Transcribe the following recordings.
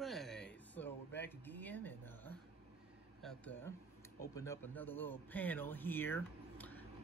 Right, so we're back again and uh have to open up another little panel here.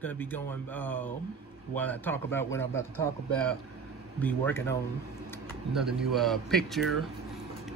Gonna be going uh while I talk about what I'm about to talk about, be working on another new uh picture,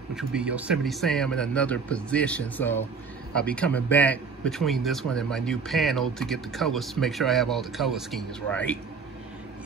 which will be Yosemite Sam in another position. So I'll be coming back between this one and my new panel to get the colors, make sure I have all the color schemes right.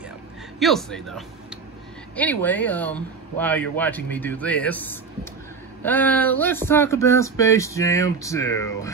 Yeah, you'll see though. Anyway, um, while you're watching me do this, uh, let's talk about Space Jam 2.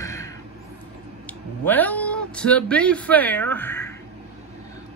Well, to be fair,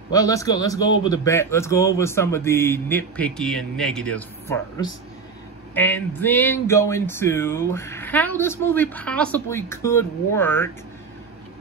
well, let's go. Let's go over the bat. Let's go over some of the nitpicky and negatives first, and then go into how this movie possibly could work,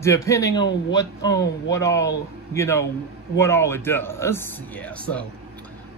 depending on what on what all you know what all it does. Yeah. So,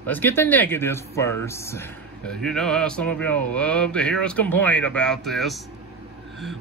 let's get the negatives first. You know how some of y'all love to hear us complain about this.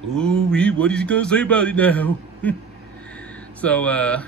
Ooh, what is he gonna say about it now? so, uh,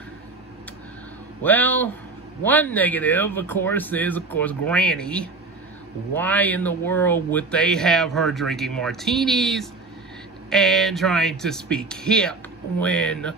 well, one negative, of course, is, of course, Granny. Why in the world would they have her drinking martinis and trying to speak hip when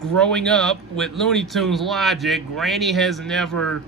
growing up with Looney Tunes logic, Granny has never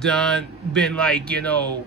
done, been like, you know,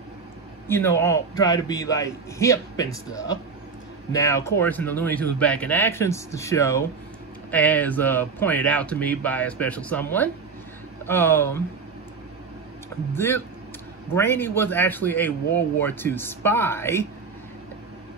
you know, all try to be like hip and stuff. Now, of course, in the Looney Tunes Back in Action show, as uh, pointed out to me by a special someone, um, the Granny was actually a World War II spy,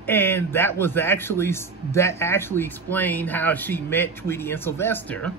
and that was actually that actually explained how she met Tweety and Sylvester,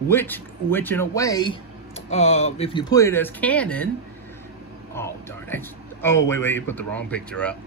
which which in a way, uh, if you put it as canon, oh darn, I Oh, wait, wait, you put the wrong picture up.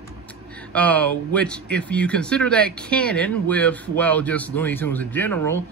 Uh, which, if you consider that canon with, well, just Looney Tunes in general,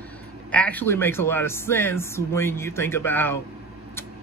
actually makes a lot of sense when you think about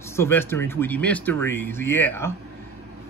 Sylvester and Tweety Mysteries. Yeah.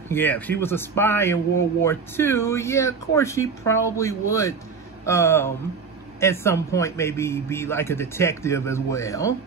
Yeah, if she was a spy in World War II, yeah, of course she probably would, um, at some point maybe be like a detective as well.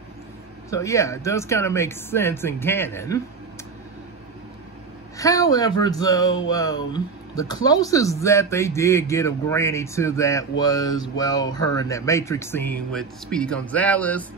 So yeah, it does kind of make sense in canon. However, though, um, the closest that they did get of Granny to that was, well, her in that Matrix scene with Speedy Gonzales.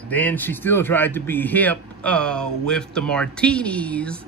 And then she still tried to be hip uh, with the martinis.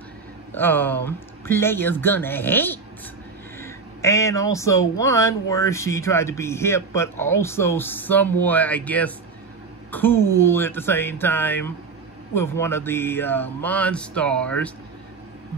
Um, players gonna hate. And also one where she tried to be hip, but also somewhat, I guess, cool at the same time with one of the uh, Monstars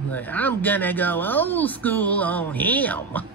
like, I'm gonna go old school on him.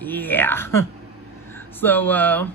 yeah. so, uh,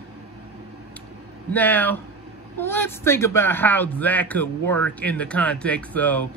now, let's think about how that could work in the context of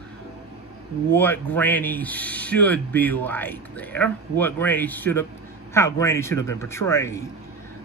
what Granny should be like there. What Granny should have, how Granny should have been portrayed.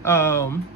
Um,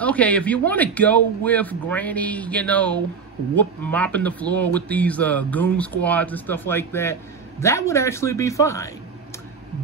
okay, if you want to go with Granny, you know, whoop mopping the floor with these uh, goon squads and stuff like that, that would actually be fine.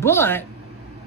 But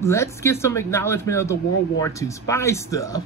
let's get some acknowledgement of the World War II spy stuff.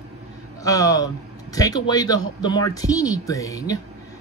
Uh, take away the the martini thing,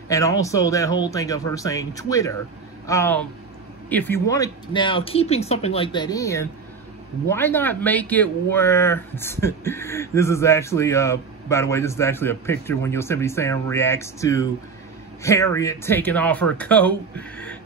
and also that whole thing of her saying Twitter. Um, if you want to now keeping something like that in, why not make it where this is actually uh by the way this is actually a picture when Yosemite Sam reacts to Harriet taking off her coat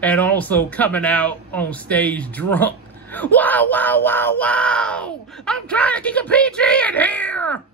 and also coming out on stage drunk. Wow, wow, wow, wow! I'm trying to keep a PG in here!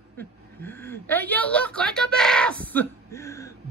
And you look like a mess!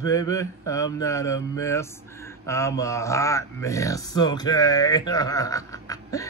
Baby, I'm not a mess. I'm a hot mess, okay?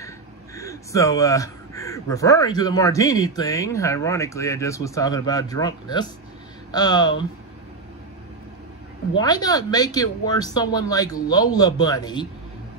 so, uh, referring to the martini thing, ironically, I just was talking about drunkenness. Um, why not make it where someone like Lola Bunny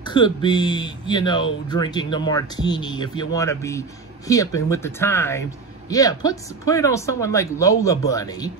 could be, you know, drinking the martini if you want to be hip and with the times? Yeah, put put it on someone like Lola Bunny,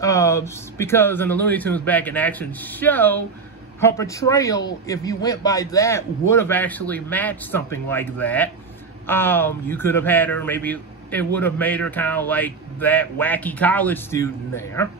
uh, because in the Looney Tunes Back in Action show, her portrayal, if you went by that, would have actually matched something like that. Um, you could have had her, maybe it would have made her kind of like that wacky college student there.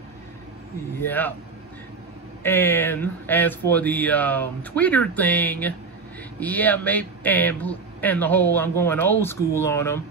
Yeah. And as for the um, Twitter thing, yeah, maybe, and and the whole I'm going old school on them.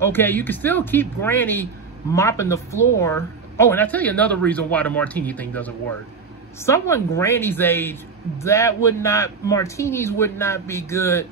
Okay, you can still keep Granny mopping the floor. Oh, and I tell you another reason why the martini thing doesn't work. Someone Granny's age, that would not martinis would not be good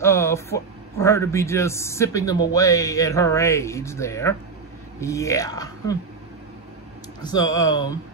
uh, for, for her to be just sipping them away at her age there. Yeah. So um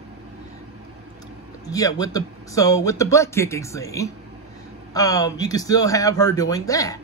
yeah, with the so with the butt kicking scene, um, you can still have her doing that.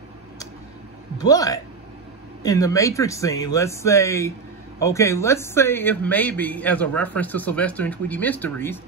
But in the Matrix scene, let's say, okay, let's say if maybe as a reference to Sylvester and Tweety Mysteries,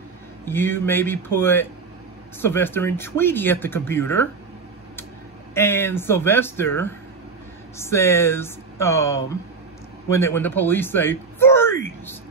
you maybe put Sylvester and Tweety at the computer, and Sylvester says, um, when they, when the police say freeze,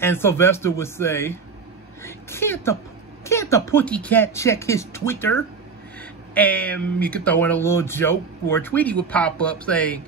and Sylvester would say, can't the can't the putty cat check his Twitter? And you could throw in a little joke where Tweety would pop up saying,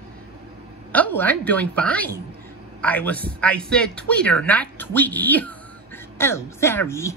Oh, I'm doing fine. I was, I said Twitter, not Tweety. oh, sorry.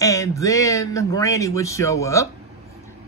And then Granny would show up.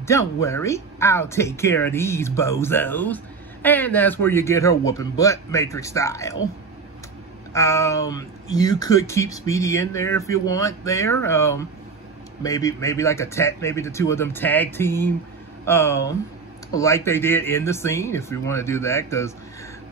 Don't worry, I'll take care of these bozos. And that's where you get her whooping butt, Matrix style. Um, you could keep Speedy in there if you want there. Um, maybe maybe like a tag, maybe the two of them tag team, um, like they did in the scene, if you want to do that. Because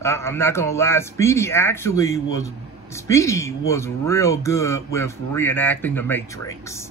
uh, I'm not gonna lie, Speedy actually was Speedy was real good with reenacting the Matrix.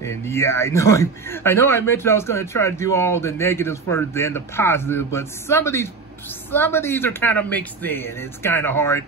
And yeah, I know I, I know I mentioned I was gonna try to do all the negatives first, then the positive, but some of these some of these are kind of mixed in. It's kind of hard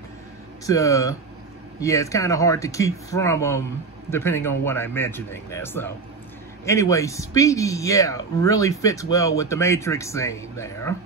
to yeah, it's kind of hard to keep from them depending on what I'm mentioning there. So anyway, Speedy, yeah, really fits well with the Matrix scene there.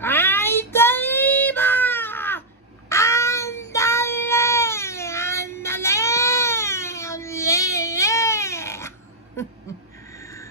I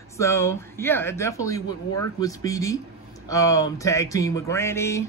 so yeah, it definitely would work with Speedy. Um, tag team with Granny.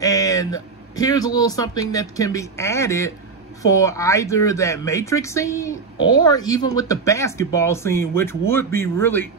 And here's a little something that can be added for either that Matrix scene or even with the basketball scene, which would be really,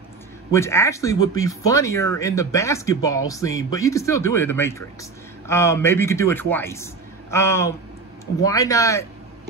which actually would be funnier in the basketball scene, but you can still do it in the Matrix. Um, maybe you could do it twice. Um, why not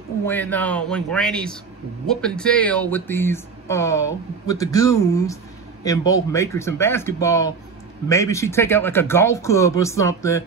when uh, when Granny's whooping tail with these uh, with the goons in both Matrix and basketball? Maybe she take out like a golf club or something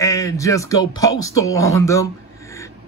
and just go postal on them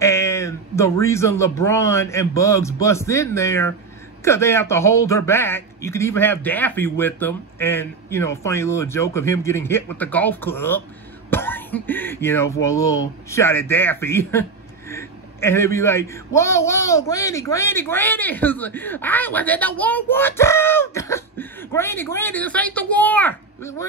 and the reason LeBron and Bugs bust in there, because they have to hold her back. You could even have Daffy with them. And, you know, a funny little joke of him getting hit with the golf club. you know, for a little shot at Daffy. and they'd be like, whoa, whoa, Granny, Granny, Granny. I was in the World War II. granny, Granny, this ain't the war. We're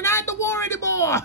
not in the war anymore.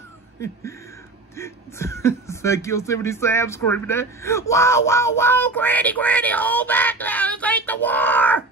It's like Yosemite Sam screaming that, whoa, whoa, whoa, Granny, Granny, hold back now, this ain't the war!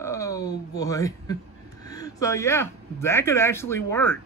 oh, boy. so, yeah, that could actually work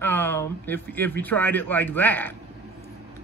um, if, if you tried it like that.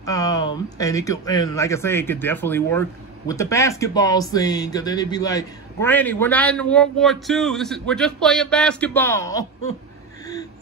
Um, and it could, and like I say, it could definitely work with the basketball scene, because then it'd be like, Granny, we're not in World War II. This is, we're just playing basketball.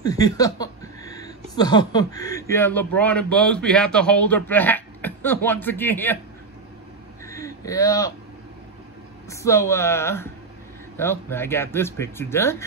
you know? So, yeah, LeBron and Bugsby have to hold her back once again. Yeah. So, uh, well, I got this picture done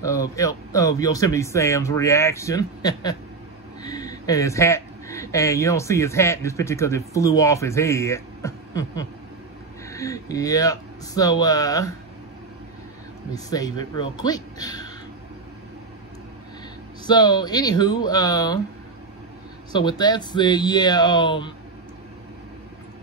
of, of Yosemite Sam's reaction. and his hat. And you don't see his hat in this picture because it flew off his head. yeah. So, uh, let me save it real quick. So, anywho, uh, so with that said, yeah, um,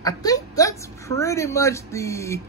I think that's pretty much the,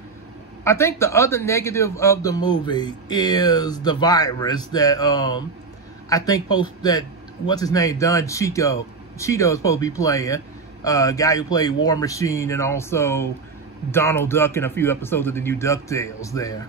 I think the other negative of the movie is the virus that, um, I think post that, what's his name, Don Chico, Cheeto is supposed to be playing, uh, guy who played War Machine and also Donald Duck in a few episodes of the new DuckTales there.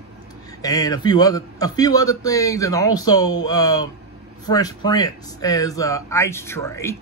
And a few other, a few other things, and also, um, Fresh Prince as uh, Ice Tray.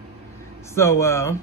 So, uh,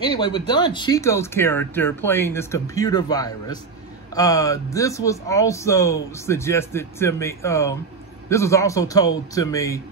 anyway, with Don Chico's character playing this computer virus, Uh, this was also suggested to me. Um, this was also told to me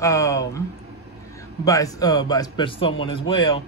um, by uh, by someone as well.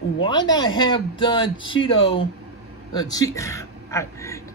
Why not have done Cheeto? Uh, che I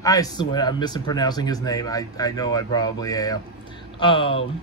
I swear I'm mispronouncing his name. I I know I probably am. Um,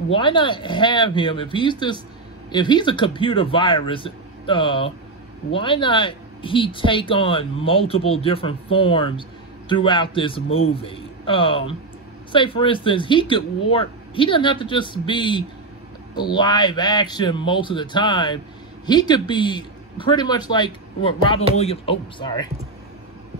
why not have him if he's this if he's a computer virus? Uh, why not he take on multiple different forms throughout this movie? Um, say for instance, he could warp. He doesn't have to just be live action most of the time. He could be pretty much like what Robin Williams. Oh, sorry.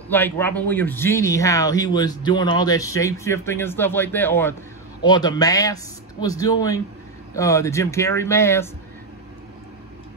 Like Robin Williams' genie, how he was doing all that shape shifting and stuff like that, or or the mask was doing, uh, the Jim Carrey mask.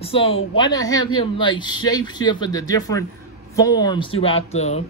So why not have him like shapeshift into different forms throughout the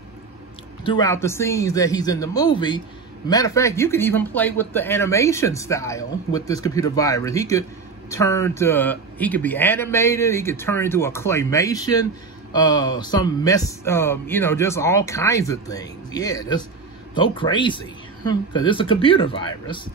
throughout the scenes that he's in the movie? Matter of fact, you could even play with the animation style with this computer virus. He could turn to, he could be animated, he could turn into a claymation, uh, some mess, um, you know, just all kinds of things. Yeah, just go crazy because it's a computer virus.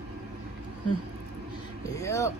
Yep.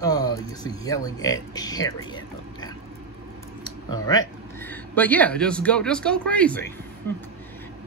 Uh, you see yelling at Harriet. All right. But yeah, just go, just go crazy.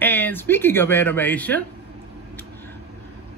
And speaking of animation,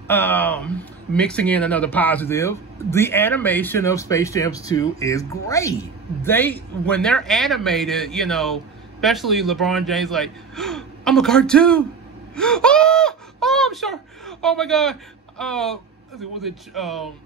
um, mixing in another positive, the animation of Space Jams 2 is great. They, when they're animated, you know, especially LeBron James, like, I'm a cartoon. Oh, oh, I'm sure. Oh my God. Uh, was it, um,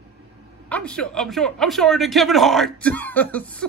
I'm sure, I'm sure, I'm sure that Kevin Hart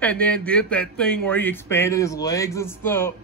and then did that thing where he expanded his legs and stuff.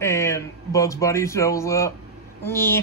And Bugs Bunny shows up. Yeah.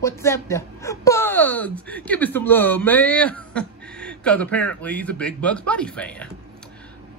What's up there? Bugs! Give me some love, man. Because apparently he's a big Bugs Bunny fan.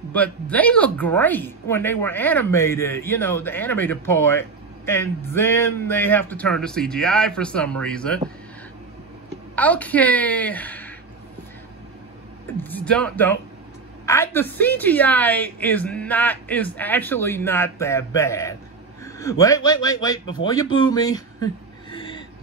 But they look great when they were animated, you know, the animated part. And then they have to turn to CGI for some reason. Okay. Don't, don't. I, the CGI is not, is actually not that bad. Wait, wait, wait, wait, before you boo me.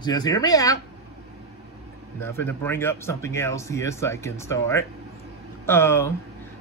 Just hear me out. Nothing to bring up something else here so I can start. Uh,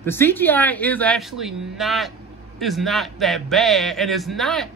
the CGI is actually not is not that bad, and it's not.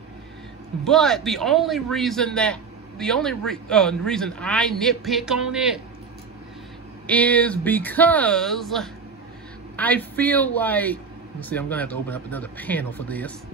But the only reason that the only re, uh, reason I nitpick on it is because I feel like. Let's see. I'm gonna have to open up another panel for this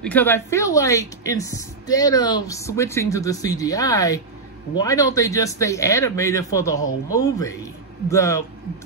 because I feel like instead of switching to the CGI, why don't they just stay animated for the whole movie? The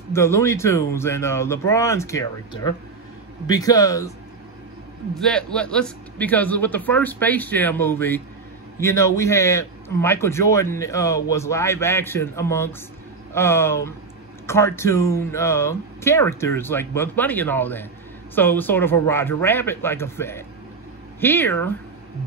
the Looney Tunes and uh, LeBron's character, because that let, us because with the first Space Jam movie, you know we had Michael Jordan uh, was live action amongst um, cartoon uh, characters like Bugs Bunny and all that, so it was sort of a Roger Rabbit like effect. Here,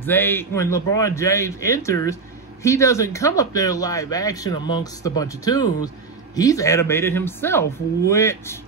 they when LeBron James enters he doesn't come up there live action amongst a bunch of tunes. He's animated himself, which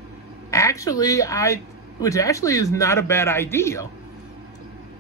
actually I which actually is not a bad idea.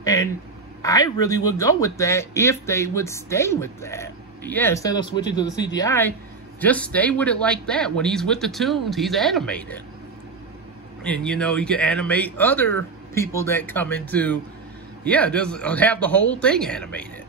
And I really would go with that if they would stay with that. Yeah, instead of switching to the CGI, just stay with it like that. When he's with the tunes, he's animated. And you know, you can animate other people that come into yeah, just have the whole thing animated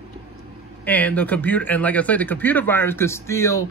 and the computer and like I said, the computer virus could still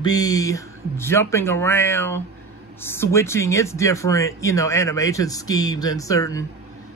be jumping around, switching its different, you know, animation schemes and certain,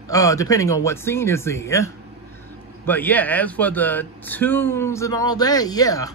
uh, depending on what scene it's in. But yeah, as for the tunes and all that, yeah,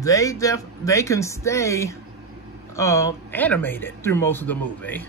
they def they can stay uh, animated through most of the movie.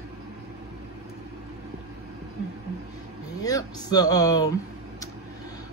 Yep. So um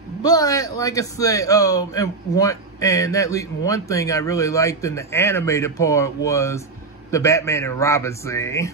but like I say, um, and one and that one thing I really liked in the animated part was the Batman and Robin scene.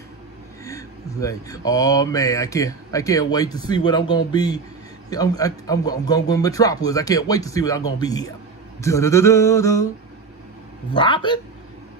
Like, oh man, I can't, I can't wait to see what I'm gonna be. I'm, I, am i I'm going to Metropolis. I can't wait to see what I'm gonna be here. Da da da da da. Robin?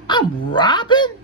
I'm Robin?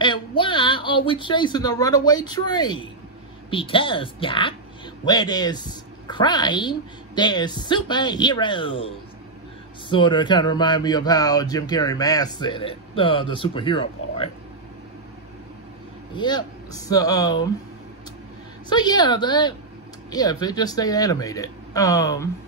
And why are we chasing a runaway train? Because, Doc, where there's crime, there's superheroes. Sort of kind of remind me of how Jim Carrey Mask said it, uh, the superhero part. Yep. So, um, so yeah, that, yeah, if it just stayed animated. Um,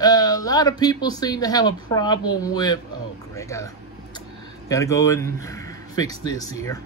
a lot of people seem to have a problem with, oh, great, gotta, gotta go and fix this here.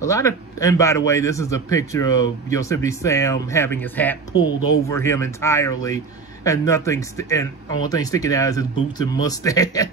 A lot of, and by the way, this is a picture of Yosemite Sam having his hat pulled over him entirely, and nothing, and only thing sticking out is his boots and mustache.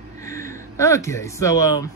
okay, so, um,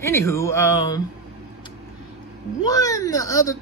anywho, um, one other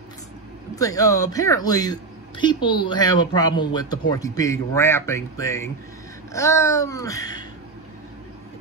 uh, apparently people have a problem with the Porky Pig rapping thing. Um,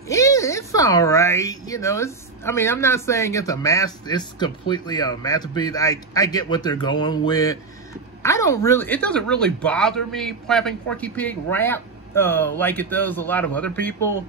it, it's all right, you know. It's, I mean, I'm not saying it's a mass. It's completely a masterpiece. I I get what they're going with. I don't really. It doesn't really bother me having Porky Pig rap uh, like it does a lot of other people.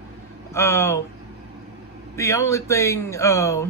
Uh, the only thing. Uh,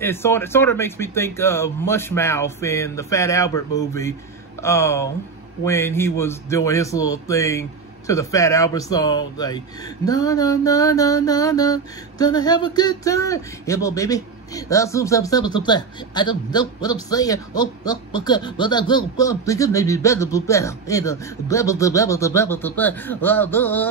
it sort of sort of makes me think of Mushmouth in the Fat Albert movie, uh, when he was doing his little thing to the Fat Albert song, like no no no no no no, gonna have a good time, yeah, boy, baby. That's some some some some I don't know what I'm saying. Oh, oh okay. Well, I'm going to think maybe better, but better. And uh, better, better, better, better, better. Well, I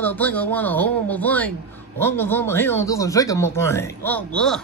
don't think I want hold my thing. I'm gonna hold my hand, just shaking my thing. Oh, uh.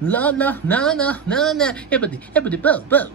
La la na na na na hippity hippity bo bo.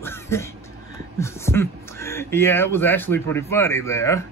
yeah, it was actually pretty funny there.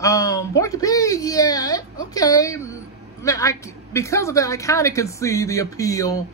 Um, Porky Pig, yeah, okay. Man, I, because of that, I kind of can see the appeal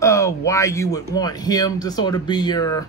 of why you would want him to sort of be your,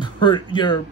your,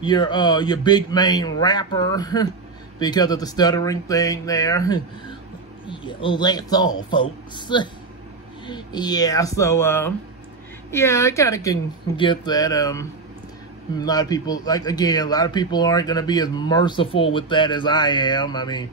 your, uh, your big main rapper because of the stuttering thing there. yeah, well, that's all, folks yeah, so, um, yeah, I kind of can get that. Um, a lot of people, like, again, a lot of people aren't going to be as merciful with that as I am. I mean,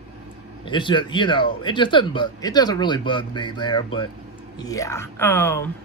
it's just, you know, it just doesn't bug, it doesn't really bug me there, but, yeah. Um,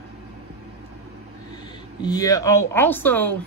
yeah, oh, also,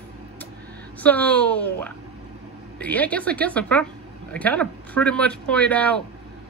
so, yeah, I guess, I guess I, I kind of pretty much point out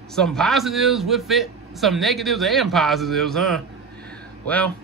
some positives with it, some negatives and positives, huh? Well,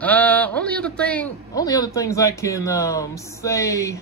uh, only other thing, only other things I can um, say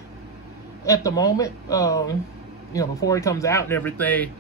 at the moment, um, you know, before it comes out and everything,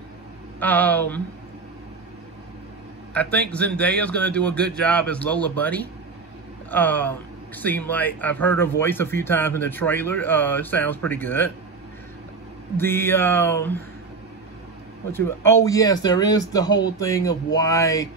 um, I think Zendaya's gonna do a good job as Lola Bunny. Um, seem like I've heard her voice a few times in the trailer. Uh, it sounds pretty good. The um, what you? Oh yes, there is the whole thing of why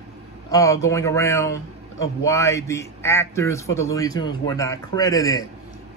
uh, going around of why the actors for the Looney Tunes were not credited.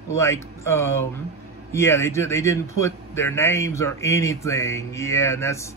Like, um, yeah, they did. They didn't put their names or anything. Yeah, and that's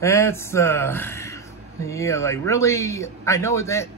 that's uh, yeah, like really. I know that.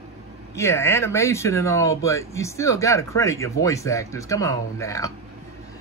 Yeah, animation and all, but you still got to credit your voice actors. Come on now.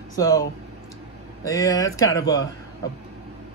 So, yeah, that's kind of a, a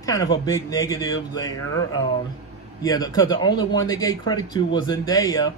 kind of a big negative there. Um, yeah, because the, the, only one they gave credit to was Zendaya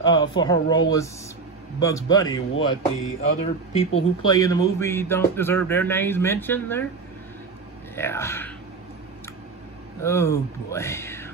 uh, for her role as Bugs Bunny. What, the other people who play in the movie don't deserve their names mentioned there? Yeah. Oh, boy.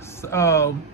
So, um,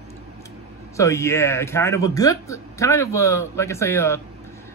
so yeah, kind of a good, kind of a, like I say, uh,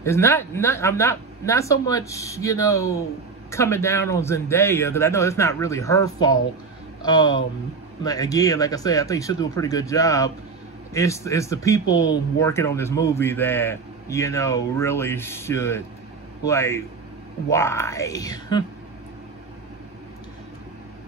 it's not, not, I'm not, not so much, you know, coming down on Zendaya, because I know it's not really her fault. Um, again, like I said, I think she'll do a pretty good job. It's it's the people working on this movie that you know really should like why.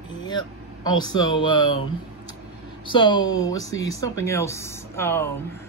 yep. Also, um, so let's see something else. Um,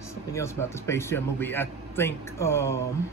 something else about the Space Jam movie. I think. Um,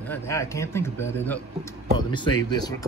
now I can't think about it. Oh, let me save this one.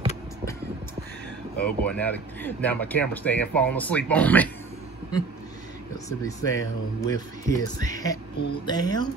Oh boy, now the, now my camera stand falling asleep on me. Yosemite Sam with his hat pulled down.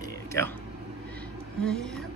There you go. Yeah.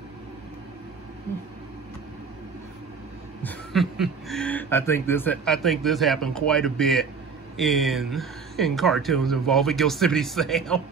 I think this I think this happened quite a bit in in cartoons involving Yosemite Sam.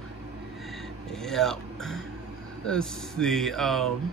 yeah. Let's see. Um,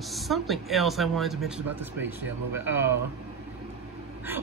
something else I wanted to mention about the Space Jam movie. Uh,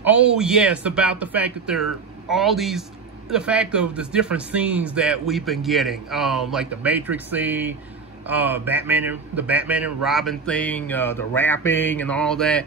oh yes, about the fact that there are all these, the fact of the different scenes that we've been getting, um, like the Matrix scene, uh, Batman and the Batman and Robin thing, uh, the rapping and all that.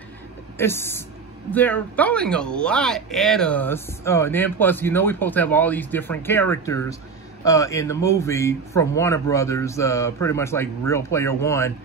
It's they're throwing a lot at us, uh, and then plus you know we're supposed to have all these different characters uh, in the movie from Warner Brothers, uh, pretty much like Ready Player One.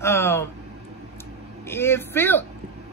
Um, it feel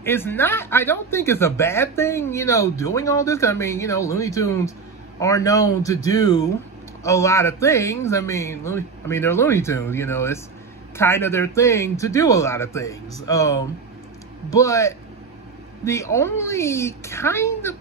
it's not. I don't think it's a bad thing, you know, doing all this. I mean, you know, Looney Tunes are known to do a lot of things. I mean, Looney, I mean, they're Looney Tunes. You know, it's kind of their thing to do a lot of things. Um, but the only kind of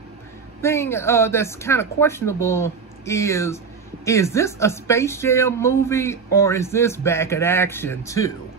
thing uh, that's kind of questionable is is this a Space Jam movie or is this Back in Action too?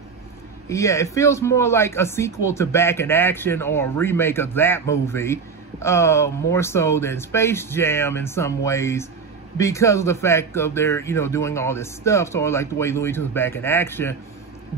Yeah, it feels more like a sequel to Back in Action or a remake of that movie, uh, more so than Space Jam in some ways because of the fact of their, you know, doing all this stuff, sort of like the way Looney Tunes Back in Action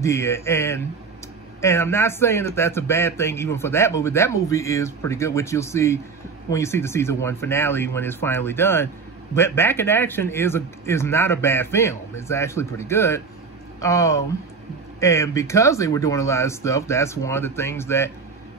did. And and I'm not saying that that's a bad thing even for that movie. That movie is pretty good, which you'll see when you see the season one finale when it's finally done. But Back in Action is a is not a bad film. It's actually pretty good. Um, and because they were doing a lot of stuff, that's one of the things that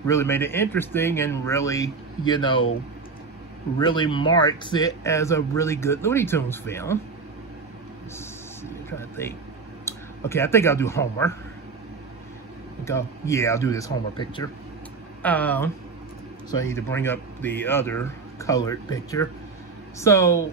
really made it interesting and really, you know, really marks it as a really good Looney Tunes film. Let's see, I'm trying to think. Okay, I think I'll do Homer. Go. Yeah, I'll do this Homer picture. Um, so I need to bring up the other colored picture. So,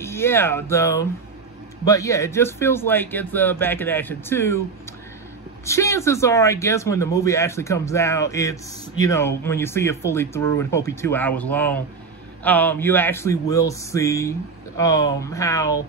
yeah, the, but yeah, it just feels like it's uh, back in action too. Chances are, I guess, when the movie actually comes out, it's, you know, when you see it fully through and hopefully two hours long, um, you actually will see um, how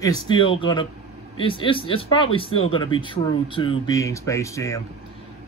it's still gonna, it's, it's, it's probably still gonna be true to being Space Jam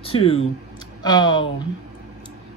2. Um,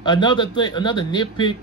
another thing, another nitpick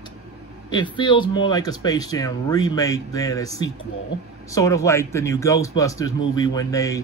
it feels more like a Space Jam remake than a sequel. Sort of like the new Ghostbusters movie when they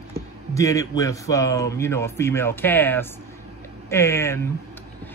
did it with, um, you know, a female cast and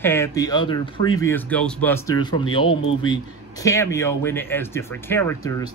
had the other previous Ghostbusters from the old movie cameo in it as different characters,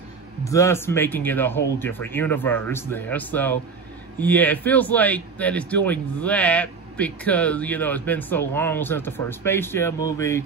thus making it a whole different universe there. So, yeah, it feels like that it's doing that because, you know, it's been so long since the first Space Jam movie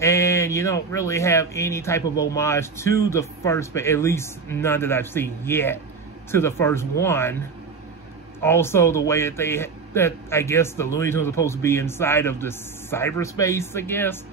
and you don't really have any type of homage to the first, but at least none that I've seen yet, to the first one. Also, the way that they, that I guess the Looney Tunes are supposed to be inside of the cyberspace, I guess.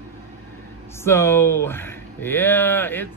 So, yeah, it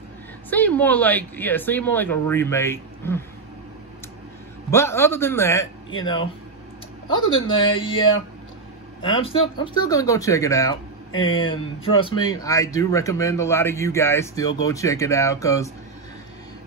seemed more like, yeah, it seemed more like a remake. But other than that, you know, other than that, yeah, I'm still, I'm still gonna go check it out. And trust me, I do recommend a lot of you guys still go check it out because,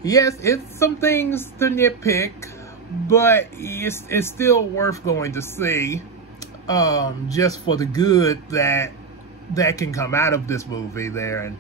yes, it's some things to nitpick, but it's, it's still worth going to see um, just for the good that that can come out of this movie there. And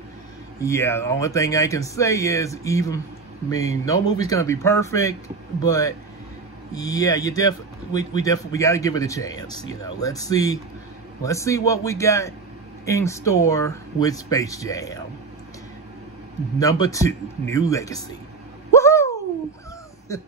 yeah, the only thing I can say is even, I mean, no movie's going to be perfect, but yeah, you def we, we definitely, we got to give it a chance. You know, let's see, let's see what we got in store with Space Jam. Number two, New Legacy. Woohoo!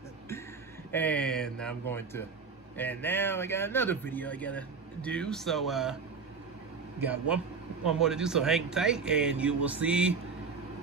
and I'm going to, and now I got another video I gotta do. So, uh, got one, one more to do. So hang tight and you will see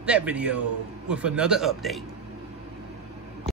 that video with another update.